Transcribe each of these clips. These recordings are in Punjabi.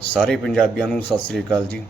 ਸਾਰੇ ਪੰਜਾਬੀਆਂ ਨੂੰ ਸਤਿ ਸ੍ਰੀ ਅਕਾਲ ਜੀ।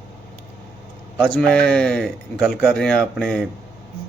ਅੱਜ ਮੈਂ ਗੱਲ ਕਰ ਰਿਹਾ ਆਪਣੇ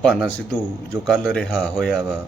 ਭਾਨਾ ਸਿੱਧੂ, ਜੋ ਕੱਲ ਰਿਹਾ ਹੋਇਆ ਵਾ।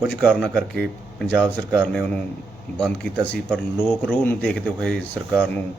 ਕੁਝ ਕਾਰਨਾਂ ਕਰਕੇ ਪੰਜਾਬ ਸਰਕਾਰ ਨੇ ਉਹਨੂੰ ਬੰਦ ਕੀਤਾ ਸੀ, ਪਰ ਲੋਕ ਰੋਹ ਨੂੰ ਦੇਖਦੇ ਹੋਏ ਸਰਕਾਰ ਨੂੰ,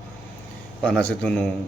ਭਾਨਾ ਸਿੱਧੂ ਨੂੰ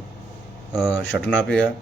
ਛੱਡਣਾ ਪਿਆ।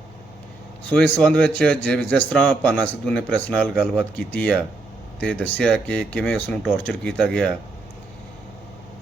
ਸੋ ਇਸ ਸੰਬੰਧ ਵਿੱਚ ਜਿ- ਜਿਸ ਤਰ੍ਹਾਂ ਭਾਨਾ ਸਿੱਧੂ ਨੇ ਪ੍ਰੈਸ ਨਾਲ ਗੱਲਬਾਤ ਕੀਤੀ ਆ ਤੇ ਦੱਸਿਆ ਕਿ ਕਿਵੇਂ ਉਸ ਨੂੰ ਟੌਰਚਰ ਕੀਤਾ ਗਿਆ,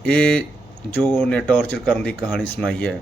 ਇਹ ਜੋ ਉਹਨੇ ਟੌਰਚਰ ਕਰਨ ਦੀ ਕਹਾਣੀ ਸੁਣਾਈ ਹੈ,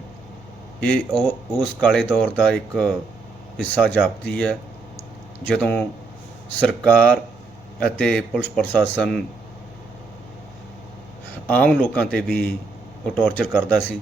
ਇਹ ਉਹ, ਉਸ ਕਾਲੇ ਦੌਰ ਦਾ ਇੱਕ ਹਿੱਸਾ ਜਾਪਦੀ ਹੈ, ਜਦੋਂ ਸਰਕਾਰ ਅਤੇ ਪੁਲਿਸ ਪ੍ਰਸ਼ਾਸਨ ਆਮ ਲੋਕਾਂ ਤੇ ਵੀ ਉਹ ਟੌਰਚਰ ਕਰਦਾ ਸੀ।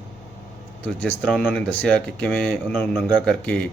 ਤੋ ਜਿਸ ਤਰ੍ਹਾਂ ਉਹਨਾਂ ਨੇ ਦੱਸਿਆ ਕਿ ਕਿਵੇਂ ਉਹਨਾਂ ਨੂੰ ਨੰਗਾ ਕਰਕੇ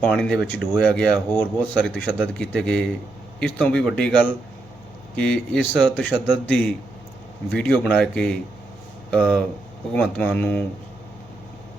ਪਾਣੀ ਦੇ ਵਿੱਚ ਡੋਇਆ ਗਿਆ, ਹੋਰ ਬਹੁਤ ਸਾਰੇ ਤਸ਼ੱਦਦ ਕੀਤੇ ਗਏ। ਇਸ ਤੋਂ ਵੀ ਵੱਡੀ ਗੱਲ ਕਿ ਇਸ ਤਸ਼ੱਦਦ ਦੀ ਵੀਡੀਓ ਬਣਾ ਕੇ ਭਗਵੰਤ ਮਾਨ ਨੂੰ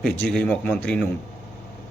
ਭੇਜੀ ਗਈ ਮੁੱਖ ਮੰਤਰੀ ਨੂੰ।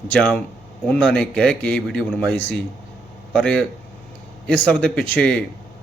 ਜਾਂ ਉਹਨਾਂ ਨੇ ਕਹਿ ਕੇ ਇਹ ਵੀਡੀਓ ਬਣਵਾਈ ਸੀ। ਪਰ ਇਸ ਸਭ ਦੇ ਪਿੱਛੇ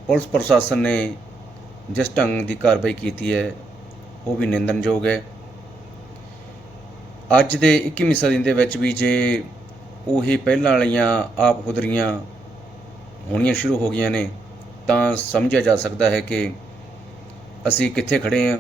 ਪੁਲਿਸ ਪ੍ਰਸ਼ਾਸਨ ਨੇ ਜਿਸ ਢੰਗ ਦੀ ਕਾਰਵਾਈ ਕੀਤੀ ਹੈ, ਉਹ ਵੀ ਨਿੰਦਣਯੋਗ ਹੈ। ਅੱਜ ਦੇ 21ਵੀਂ ਸਦੀ ਦੇ ਵਿੱਚ ਵੀ ਜੇ ਉਹੀ ਪਹਿਲਾਂ ਵਾਲੀਆਂ ਆਪ ਖੁਦਰੀਆਂ ਹੋਣੀਆਂ ਸ਼ੁਰੂ ਹੋ ਗਈਆਂ ਨੇ, ਤਾਂ ਸਮਝਿਆ ਜਾ ਸਕਦਾ ਹੈ ਕਿ ਅਸੀਂ ਕਿੱਥੇ ਖੜੇ ਹਾਂ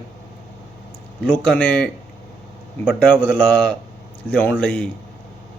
ਲੋਕਾਂ ਨੇ ਵੱਡਾ ਬਦਲਾਅ ਲਿਆਉਣ ਲਈ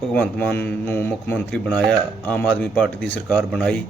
ਭਗਵੰਤ ਮਾਨ ਨੂੰ ਮੁੱਖ ਮੰਤਰੀ ਬਣਾਇਆ, ਆਮ ਆਦਮੀ ਪਾਰਟੀ ਦੀ ਸਰਕਾਰ ਬਣਾਈ,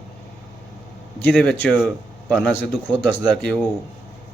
ਜਿਹਦੇ ਵਿੱਚ ਭਾਨਾ ਸਿੱਧੂ ਖੁਦ ਦੱਸਦਾ ਕਿ ਉਹ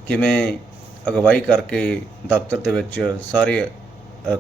ਕਿਵੇਂ ਅਗਵਾਈ ਕਰਕੇ ਦਫ਼ਤਰ ਦੇ ਵਿੱਚ ਸਾਰੇ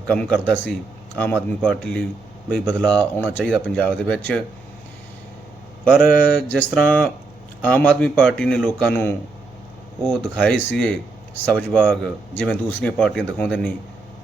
ਕੰਮ ਕਰਦਾ ਸੀ। ਆਮ ਆਦਮੀ ਪਾਰਟੀ ਲਈ ਵੀ ਬਦਲਾਅ ਆਉਣਾ ਚਾਹੀਦਾ ਪੰਜਾਬ ਦੇ ਵਿੱਚ। ਪਰ ਜਿਸ ਤਰ੍ਹਾਂ ਆਮ ਆਦਮੀ ਪਾਰਟੀ ਨੇ ਲੋਕਾਂ ਨੂੰ ਉਹ ਦਿਖਾਏ ਸੀਗੇ, ਸਬਜ਼ ਬਾਗ, ਜਿਵੇਂ ਦੂਸਰੀਆਂ ਪਾਰਟੀਆਂ ਦਿਖਾਉਂਦੇ ਨਹੀਂ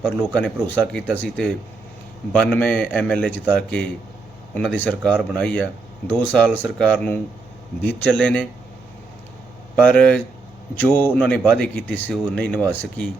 ਪਰ ਲੋਕਾਂ ਨੇ ਭਰੋਸਾ ਕੀਤਾ ਸੀ ਤੇ 92 ਐਮਐਲਏ ਜਿਤਾ ਕੇ ਉਹਨਾਂ ਦੀ ਸਰਕਾਰ ਬਣਾਈ ਆ। 2 ਸਾਲ ਸਰਕਾਰ ਨੂੰ ਬੀਤ ਚੱਲੇ ਨੇ, ਪਰ ਜੋ ਉਹਨਾਂ ਨੇ ਵਾਅਦੇ ਕੀਤੇ ਸੀ ਉਹ ਨਹੀਂ ਨਿਭਾ ਸਕੀ।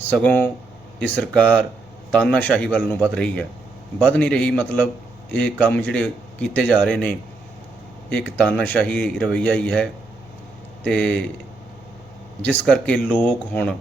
ਸਗੋਂ ਇਹ ਸਰਕਾਰ ਤਾਨਾਸ਼ਾਹੀ ਵੱਲ ਨੂੰ ਵੱਧ ਰਹੀ ਹੈ ਵੱਧ ਨਹੀਂ ਰਹੀ ਮਤਲਬ ਇਹ ਕੰਮ ਜਿਹੜੇ ਕੀਤੇ ਜਾ ਰਹੇ ਨੇ, ਇਹ ਇੱਕ ਤਾਨਾਸ਼ਾਹੀ ਰਵੱਈਆ ਹੀ ਹੈ ਤੇ ਜਿਸ ਕਰਕੇ ਲੋਕ ਹੁਣ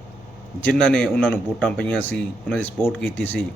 ਜਿਨ੍ਹਾਂ ਨੇ ਉਹਨਾਂ ਨੂੰ ਵੋਟਾਂ ਪਈਆਂ ਸੀ, ਉਹਨਾਂ ਦੀ ਸਪੋਰਟ ਕੀਤੀ ਸੀ,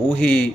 ਉਹੀ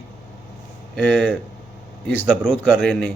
ਇਸ ਦਾ ਵਿਰੋਧ ਕਰ ਰਹੇ ਨੇ।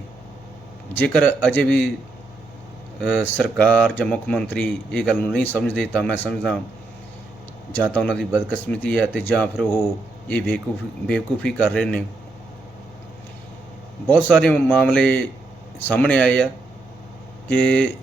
ਜੇਕਰ ਅਜੇ ਵੀ ਸਰਕਾਰ ਜਾਂ ਮੁੱਖ ਮੰਤਰੀ ਇਹ ਗੱਲ ਨੂੰ ਨਹੀਂ ਸਮਝਦੇ, ਤਾਂ ਮੈਂ ਸਮਝਦਾ ਜਾਂ ਤਾਂ ਉਹਨਾਂ ਦੀ ਬਦਕਿਸਮਤੀ ਹੈ ਤੇ ਜਾਂ ਫਿਰ ਉਹ ਇਹ ਬੇਕੂਫੀ, ਬੇਵਕੂਫੀ ਕਰ ਰਹੇ ਨੇ। ਬਹੁਤ ਸਾਰੇ ਮਾਮਲੇ ਸਾਹਮਣੇ ਆਏ ਆ ਕਿ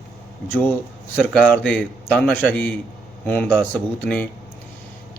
ਜੋ ਸਰਕਾਰ ਦੇ ਤਾਨਾਸ਼ਾਹੀ ਹੋਣ ਦਾ ਸਬੂਤ ਨੇ,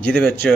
ਜਿਹਦੇ ਵਿੱਚ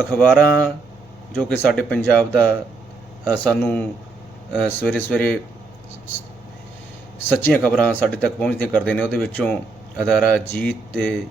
ਅਖਬਾਰਾਂ ਜੋ ਕਿ ਸਾਡੇ ਪੰਜਾਬ ਦਾ ਸਾਨੂੰ ਸਵੇਰੇ ਸਵੇਰੇ ਸੱਚੀਆਂ ਖਬਰਾਂ ਸਾਡੇ ਤੱਕ ਪਹੁੰਚਦੀਆਂ ਕਰਦੇ ਨੇ, ਉਹਦੇ ਵਿੱਚੋਂ ਅਦਾਰਾ ਜੀਤ ਦੇ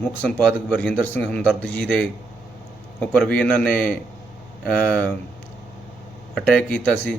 ਮੁੱਖ ਸੰਪਾਦਕ ਬਰਜਿੰਦਰ ਸਿੰਘ ਹਮਦਰਦ ਜੀ ਦੇ ਉੱਪਰ ਵੀ ਇਹਨਾਂ ਨੇ ਅਟੈਕ ਕੀਤਾ ਸੀ।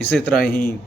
ਇਸੇ ਤਰ੍ਹਾਂ ਹੀ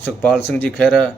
ਸੁਖਪਾਲ ਸਿੰਘ ਜੀ ਖਹਿਰਾ,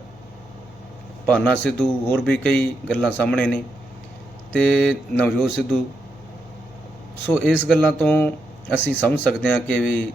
ਭਾਨਾ ਸਿੱਧੂ, ਹੋਰ ਵੀ ਕਈ ਗੱਲਾਂ ਸਾਹਮਣੇ ਨੇ ਤੇ ਨਵਜੋਤ ਸਿੱਧੂ। ਸੋ ਇਸ ਗੱਲਾਂ ਤੋਂ ਅਸੀਂ ਸਮਝ ਸਕਦੇ ਹਾਂ ਕਿ ਵੀ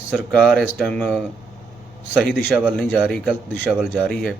ਸਰਕਾਰ ਇਸ ਟਾਈਮ ਸਹੀ ਦਿਸ਼ਾ ਵੱਲ ਨਹੀਂ ਜਾ ਰਹੀ, ਗਲਤ ਦਿਸ਼ਾ ਵੱਲ ਜਾ ਰਹੀ ਹੈ।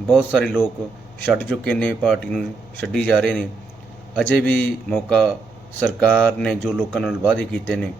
ਬਹੁਤ ਸਾਰੇ ਲੋਕ ਛੱਡ ਚੁੱਕੇ ਨੇ, ਪਾਰਟੀ ਨੂੰ ਛੱਡੀ ਜਾ ਰਹੇ ਨੇ। ਅਜੇ ਵੀ ਮੌਕਾ ਸਰਕਾਰ ਨੇ ਜੋ ਲੋਕਾਂ ਨਾਲ ਵਾਅਦੇ ਕੀਤੇ ਨੇ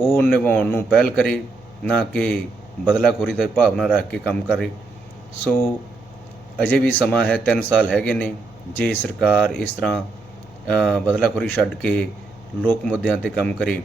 ਉਹ ਨਿਭਾਉਣ ਨੂੰ ਪਹਿਲ ਕਰੇ, ਨਾ ਕਿ ਬਦਲਾਖੋਰੀ ਦਾ ਭਾਵਨਾ ਰੱਖ ਕੇ ਕੰਮ ਕਰੇ। ਸੋ ਅਜੇ ਵੀ ਸਮਾਂ ਹੈ 3 ਸਾਲ ਹੈਗੇ ਨੇ। ਜੇ ਸਰਕਾਰ ਇਸ ਤਰ੍ਹਾਂ ਬਦਲਾਖੋਰੀ ਛੱਡ ਕੇ ਲੋਕ ਮੁੱਦਿਆਂ ਤੇ ਕੰਮ ਕਰੇ,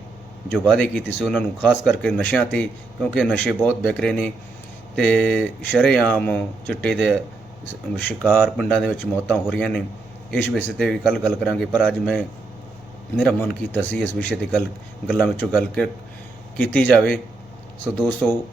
ਜੋ ਵਾਅਦੇ ਕੀਤੇ ਸੀ ਉਹਨਾਂ ਨੂੰ ਖਾਸ ਕਰਕੇ ਨਸ਼ਿਆਂ ਤੇ, ਕਿਉਂਕਿ ਨਸ਼ੇ ਬਹੁਤ ਵਿਕ ਰਹੇ ਨੇ ਤੇ ਸ਼ਰੇਆਮ ਚਿੱਟੇ ਦੇ ਸ਼ਿਕਾਰ ਪਿੰਡਾਂ ਦੇ ਵਿੱਚ ਮੌਤਾਂ ਹੋ ਰਹੀਆਂ ਨੇ। ਇਸ ਵਿਸ਼ੇ ਤੇ ਵੀ ਕੱਲ ਗੱਲ ਕਰਾਂਗੇ, ਪਰ ਅੱਜ ਮੈਂ ਮੇਰਾ ਮਨ ਕੀਤਾ ਸੀ ਇਸ ਵਿਸ਼ੇ ਤੇ ਗੱਲ, ਗੱਲਾਂ ਵਿੱਚੋਂ ਗੱਲ ਕਰ- ਕੀਤੀ ਜਾਵੇ। ਸੋ ਦੋਸਤੋ,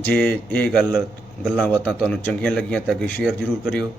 ਜੇ ਇਹ ਗੱਲ, ਗੱਲਾਂ ਬਾਤਾਂ ਤੁਹਾਨੂੰ ਚੰਗੀਆਂ ਲੱਗੀਆਂ ਤਾਂ ਅੱਗੇ ਸ਼ੇਅਰ ਜ਼ਰੂਰ ਕਰਿਓ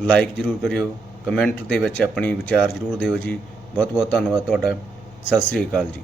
ਲਾਈਕ ਜ਼ਰੂਰ ਕਰਿਓ ਕਮੈਂਟ ਦੇ ਵਿੱਚ ਆਪਣੀ ਵਿਚਾਰ ਜ਼ਰੂਰ ਦਿਓ ਜੀ। ਬਹੁਤ ਬਹੁਤ ਧੰਨਵਾਦ ਤੁਹਾਡਾ। ਸਤਿ ਸ੍ਰੀ ਅਕਾਲ ਜੀ।